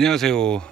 안녕하세요.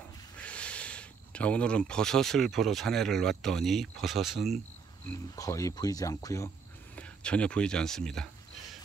자, 오늘은 버섯을 보러 산에를 왔더니 버섯은 음, 거의 보이지 않고요. 전혀 보이지 않습니다.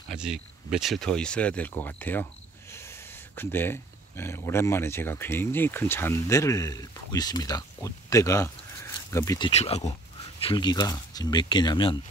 아직 며칠 더 있어야 될 것 같아요. 근데 예, 오랜만에 제가 굉장히 큰 잔대를 보고 있습니다. 꽃대가 그러니까 밑에 줄하고 줄기가 지금 몇 개냐면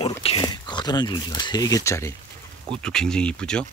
이렇게 커다란 줄기가 세 개짜리 꽃도 굉장히 이쁘죠?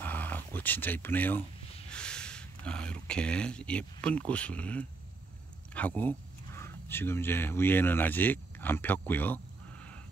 아, 꽃 진짜 이쁘네요. 아, 이렇게 예쁜 꽃을 하고 지금 이제 위에는 아직 안 폈고요.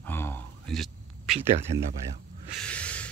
어, 이제 필 때가 됐나 봐요.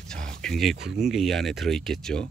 자, 굉장히 굵은 게 이 안에 들어 있겠죠.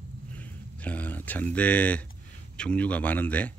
자, 잔대 종류가 많은데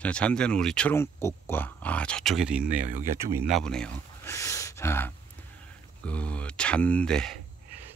자, 잔대는 우리 초롱꽃과 아, 저쪽에도 있네요. 여기가 좀 있나 보네요. 자, 그 잔대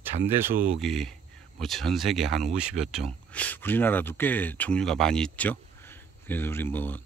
잔대 속이 뭐 전 세계 한 50여 종. 우리나라도 꽤 종류가 많이 있죠. 그래서 우리 뭐,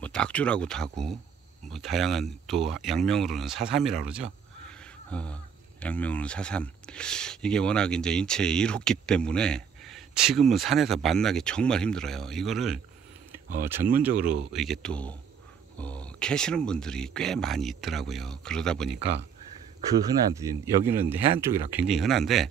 뭐 딱주라고도 하고, 뭐 다양한 또 양명으로는 사삼이라고 그러죠. 어, 양명으로는 사삼. 이게 워낙 이제 인체에 이롭기 때문에 지금은 산에서 만나기 정말 힘들어요. 이거를 어, 전문적으로 이게 또 어, 캐시는 분들이 꽤 많이 있더라고요. 그러다 보니까 그 흔한 여기는 해안 쪽이라 굉장히 흔한데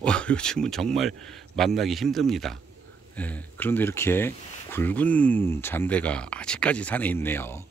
어, 요즘은 정말 만나기 힘듭니다. 예, 그런데 이렇게 굵은 잔대가 아직까지 산에 있네요.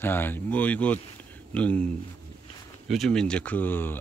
자, 뭐 이거는 요즘 이제 그,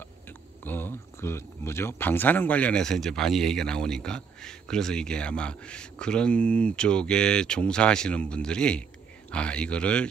어, 그 뭐죠? 방사능 관련해서 이제 많이 얘기가 나오니까 그래서 이게 아마 그런 쪽에 종사하시는 분들이 아, 이거를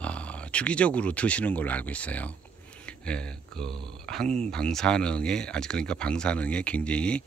어, 주기적으로 드시는 걸로 알고 있어요. 예, 그 항방사능에 아직 그러니까 방사능에 굉장히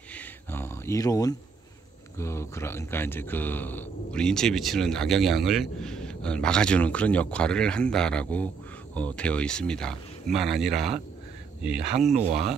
어, 이로운 그 그러니까 이제 그 우리 인체에 미치는 악영향을 어, 막아주는 그런 역할을 한다라고 어, 되어 있습니다. 뿐만 아니라 이 항노와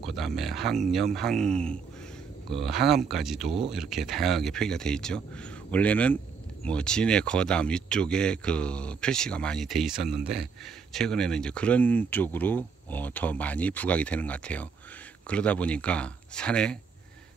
그다음에 항염, 항 그 항암까지도 이렇게 다양하게 표기가 되어 있죠. 원래는 뭐 진해 거담 이쪽에 그 표시가 많이 돼 있었는데 최근에는 이제 그런 쪽으로 어, 더 많이 부각이 되는 것 같아요. 그러다 보니까 산에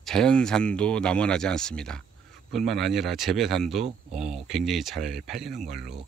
자연산도 남원하지 않습니다. 뿐만 아니라 재배산도 어, 굉장히 잘 팔리는 걸로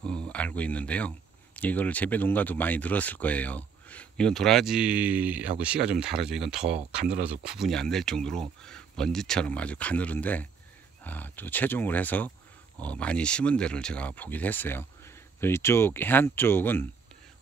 어, 알고 있는데요. 이거를 재배 농가도 많이 늘었을 거예요. 이건 도라지하고 씨가 좀 다르죠. 이건 더 가늘어서 구분이 안 될 정도로 먼지처럼 아주 가늘은데 아, 또 체종을 해서 어, 많이 심은 데를 제가 보기도 했어요. 그 이쪽 해안 쪽은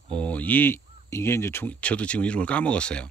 어, 이 이게 이제 종, 저도 지금 이름을 까먹었어요.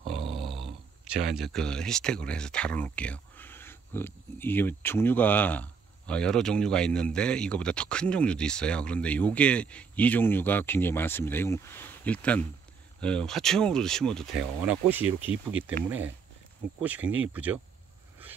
어, 제가 이제 그 해시태그로 해서 달아놓을게요. 그 이게 종류가 어, 여러 종류가 있는데 이거보다 더 큰 종류도 있어요. 그런데 요게 이 종류가 굉장히 많습니다. 이건 일단 어, 화초형으로도 심어도 돼요. 워낙 꽃이 이렇게 이쁘기 때문에 꽃이 굉장히 이쁘죠.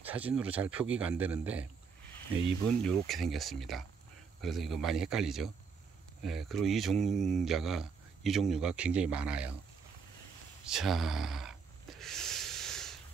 사진으로 잘 표기가 안 되는데 네, 잎은 이렇게 생겼습니다. 그래서 이거 많이 헷갈리죠. 예, 그리고 이 종자가 이 종류가 굉장히 많아요. 자,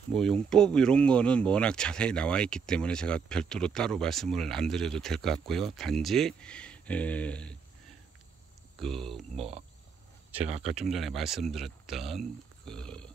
뭐 용법 이런 거는 뭐 워낙 자세히 나와 있기 때문에 제가 별도로 따로 말씀을 안 드려도 될 것 같고요. 단지 그 뭐 제가 아까 좀 전에 말씀드렸던 그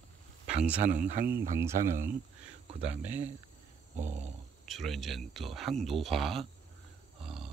방사능, 항방사능, 그 다음에 뭐 주로 이제 또 항노화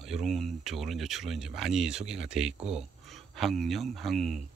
이런 쪽으로 이제 주로 이제 많이 소개가 돼 있고 항염, 항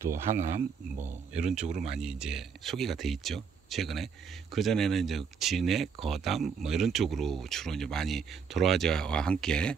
또 항암 뭐 이런 쪽으로 많이 이제 소개가 돼 있죠. 최근에 그 전에는 이제 진액, 거담 뭐 이런 쪽으로 주로 이제 많이 도라지와 함께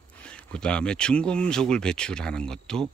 그 다음에 중금속을 배출하는 것도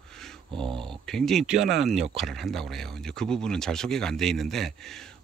어 굉장히 뛰어난 역할을 한다고 그래요. 이제 그 부분은 잘 소개가 안 돼 있는데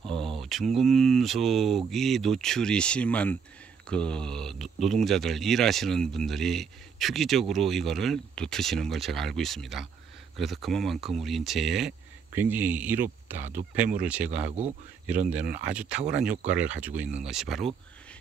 어 중금속이 노출이 심한 그 노동자들 일하시는 분들이 주기적으로 이거를 또 드시는 걸 제가 알고 있습니다. 그래서 그만큼 우리 인체에 굉장히 이롭다 노폐물을 제거하고 이런 데는 아주 탁월한 효과를 가지고 있는 것이 바로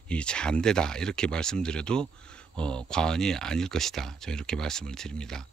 이 잔대다 이렇게 말씀드려도 어, 과언이 아닐 것이다. 저 이렇게 말씀을 드립니다.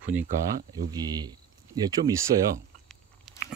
보니까 여기 예, 좀 있어요.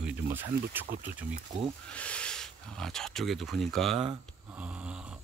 여기 뭐 산부초꽃도 좀 있고 아, 저쪽에도 보니까 어,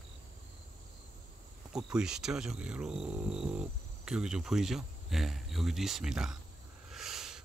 꽃 보이시죠? 저기 이렇게 여기 좀 보이죠? 네, 여기도 있습니다.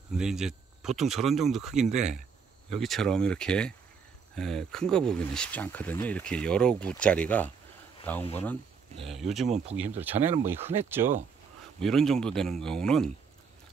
근데 이제 보통 저런 정도 크기인데 여기처럼 이렇게 큰 거 보기는 쉽지 않거든요. 이렇게 여러 구짜리가 나온 거는 네, 요즘은 보기 힘들어. 전에는 뭐 흔했죠. 뭐 이런 정도 되는 경우는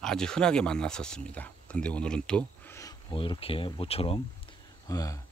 아주 흔하게 만났었습니다. 근데 오늘은 또 뭐 이렇게 모처럼 어,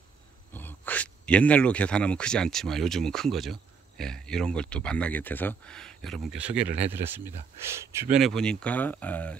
옛날로 계산하면 크지 않지만 요즘은 큰 거죠. 예, 이런 걸 또 만나게 돼서 여러분께 소개를 해드렸습니다. 주변에 보니까 아,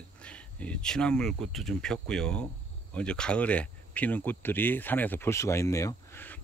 이 취나물 꽃도 좀 폈고요. 어, 이제 가을에 피는 꽃들이 산에서 볼 수가 있네요.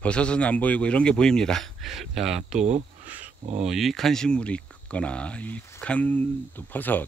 버섯은 안 보이고 이런 게 보입니다. 자, 또 어, 유익한 식물이 있거나 유익한 또 버섯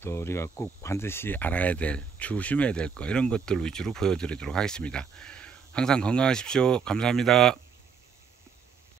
또 우리가 꼭 반드시 알아야 될 조심해야 될거 이런 것들 위주로 보여드리도록 하겠습니다. 항상 건강하십시오. 감사합니다.